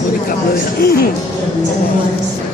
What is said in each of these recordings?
República Moderna.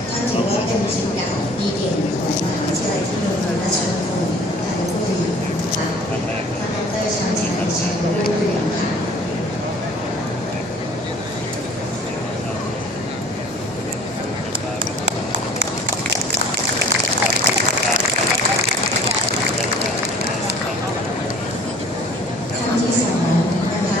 ท่านที่สองนะคะ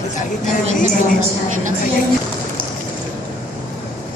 ภาษาที่ไทนายยที่จอมชัยเที่ยง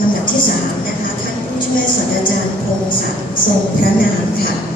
ลำดับที่สามนะคะ ท่านผู้ช่วยศาสตราจารย์พงศักดิ์ทรงพระนามค่ะค่ะ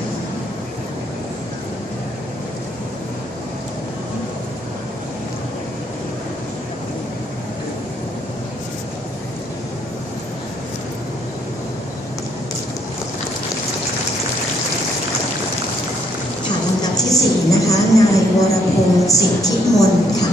สี่นะคะนายวรพงศ์สิทธิมนต์ค่ะ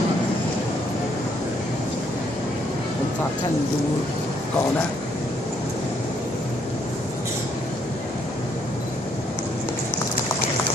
ผมฝากท่านดูต่อนะ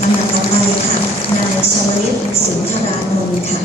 ลำดับต่อไปค่ะนายชวลิตสุนทรานนท์ค่ะ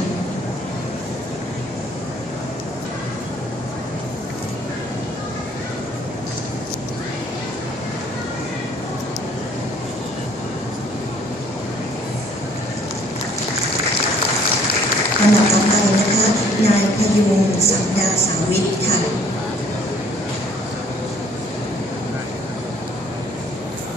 ลำดับต่อไปนะคะนายพยุงศักดาสาวิทค่ะ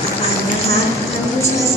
ต่อไปนะคะท่านผู้ช่วย